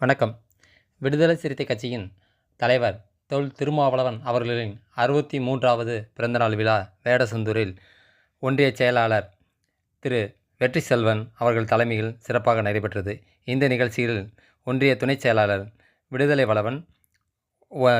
வணக்கம். விடுதலை சிறுத்தை கட்சியின் தலைவர் தொல் திருமாவளவன் அவர்களின் அறுபத்தி மூன்றாவது பிறந்தநாள் விழா வேடசந்தூரில் ஒன்றிய செயலாளர் திரு வெற்றி செல்வன் அவர்கள் தலைமையில் சிறப்பாக நடைபெற்றது. இந்த நிகழ்ச்சியில் ஒன்றிய துணைச் செயலாளர் விடுதலை வளவன்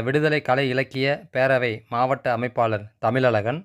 விடுதலை கலை இலக்கிய பேரவை மாவட்ட அமைப்பாளர் தமிழழகன்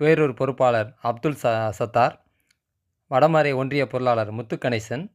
பேரூர் பொறுப்பாளர் அப்துல் ச சத்தார் வடமறை ஒன்றிய பொருளாளர் முத்துக்கணேசன்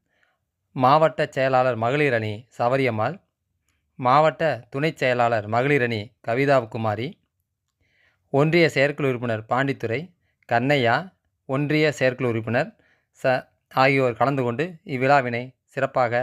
மாவட்ட செயலாளர் மகளிர் அணி சவரியம்மாள் மாவட்ட துணைச் செயலாளர் மகளிர் அணி கவிதாகுமாரி ஒன்றிய செயற்குழு உறுப்பினர் பாண்டித்துறை கண்ணையா ஒன்றிய செயற்குழு உறுப்பினர் ச ஆகியோர் கலந்து கொண்டு இவ்விழாவினை சிறப்பாக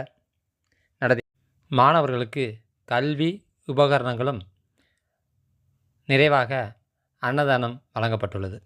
நடத்தி மாணவர்களுக்கு கல்வி உபகரணங்களும் நிறைவாக அன்னதானம் வழங்கப்பட்டுள்ளது.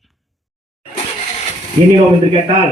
என்று கேட்டால்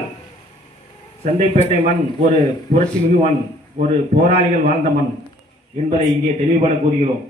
சந்தைப்பேட்டை மண் ஒரு புரட்சி மிகு மண் ஒரு போராளிகள் வாழ்ந்த மண் என்பதை இங்கே தெளிவுபட கூறுகிறோம்.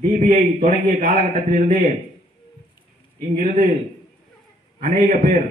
டிபிஐ தொடங்கிய காலகட்டத்திலிருந்தே இங்கிருந்து அநேக பேர்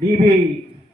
டிபிஐ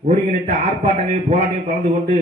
ஒருங்கிணைத்த ஆர்ப்பாட்டங்களில் போராட்டங்களில் கலந்து கொண்டு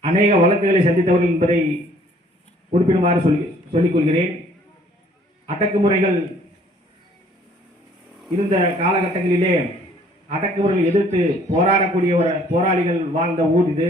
அநேக வழக்குகளை சந்தித்தவர்கள் என்பதை குறிப்பிடுமாறு சொல்லி சொல்லிக் கொள்கிறேன். அடக்குமுறைகள் இருந்த காலகட்டங்களிலே அடக்குமுறையை எதிர்த்து போராடக்கூடிய ஒரு போராளிகள் வாழ்ந்த ஊர் இது.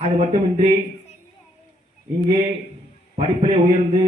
அது மட்டுமின்றி இங்கே படிப்பிலே உயர்ந்து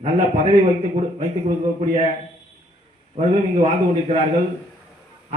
நல்ல பதவி வைத்து கொடு வைத்துக் கொடுக்கக்கூடியவர்களும் இங்கு வாழ்ந்து கொண்டிருக்கிறார்கள்.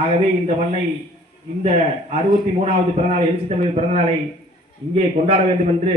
ஆகவே இந்த மண்ணை இந்த அறுபத்தி மூணாவது பிறந்தநாள் எழுச்சி தமிழ் பிறந்தநாளை இங்கே கொண்டாட வேண்டும் என்று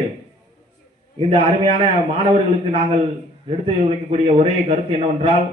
இந்த அருமையான மாணவர்களுக்கு நாங்கள் எடுத்து வைக்கக்கூடிய ஒரே கருத்து என்னவென்றால்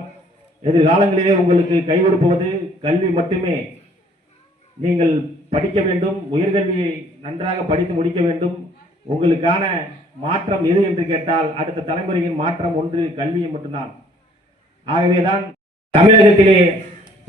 எதிர்காலங்களிலே உங்களுக்கு கை கொடுப்பது கல்வி மட்டுமே. நீங்கள் படிக்க வேண்டும் உயர்கல்வியை நன்றாக படித்து முடிக்க வேண்டும். உங்களுக்கான மாற்றம் எது என்று கேட்டால் அடுத்த தலைமுறையின் மாற்றம் ஒன்று கல்வியை மட்டும்தான். ஆகவேதான் தமிழகத்திலே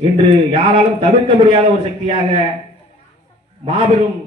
இன்று யாராலும் தவிர்க்க முடியாத ஒரு சக்தியாக மாபெரும்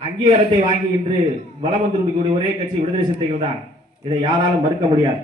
அங்கீகாரத்தை வாங்கி இன்று வலம் வந்து ஒரே கட்சி விடுதலை சிறுத்தைகள் தான். இதை யாராலும் மறுக்க முடியாது.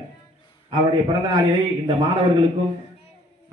அவருடைய பிறந்த நாளிலே இந்த மாணவர்களுக்கும்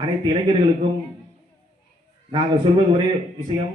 அனைத்து இளைஞர்களுக்கும் நாங்கள் சொல்வது ஒரே விஷயம்.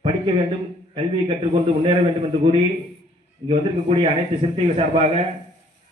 படிக்க வேண்டும் கல்வியை கற்றுக்கொண்டு முன்னேற வேண்டும் என்று கூறி இங்கே வந்திருக்கக்கூடிய அனைத்து சிறுத்தைகள் சார்பாக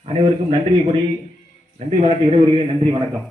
அனைவருக்கும் நன்றி கூறி நன்றி வணக்கம் இறைவர்களே நன்றி வணக்கம்.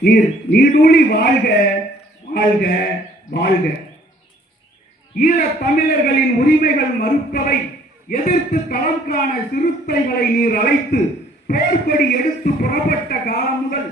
நீர் நீடூழி வாழ்க வாழ்க வாழ்க. ஈழத் தமிழர்களின் உரிமைகள் மறுப்பவை எதிர்த்து களம் காண சிறுத்தைகளை நீர் அழைத்து போர்க்கொடி எடுத்து புறப்பட்ட காலம் முதல்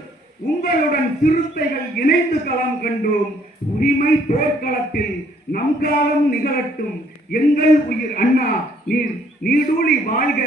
உங்களுடன் சிறுத்தைகள் இணைந்து களம் கண்டோம். உரிமை போர்க்களத்தில் நம் காலம் நிகழட்டும். எங்கள் உயிர் அண்ணா நீர் நீடூழி வாழ்க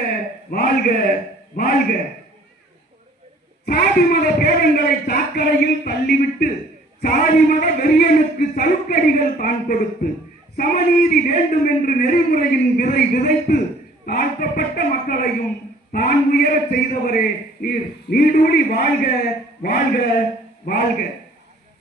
வாழ்க வாழ்க. சாதி மத பேதங்களை சாக்கடையில் தள்ளிவிட்டு சாதி மத வெறியனுக்கு சவுக்கடிகள் தான் கொடுத்து சமநீதி வேண்டும் என்று நெறிமுறையின் விதை விதைத்து தாழ்த்தப்பட்ட மக்களையும் செய்தவரே. நீர் நீடூழி வாழ்க வாழ்க வாழ்க.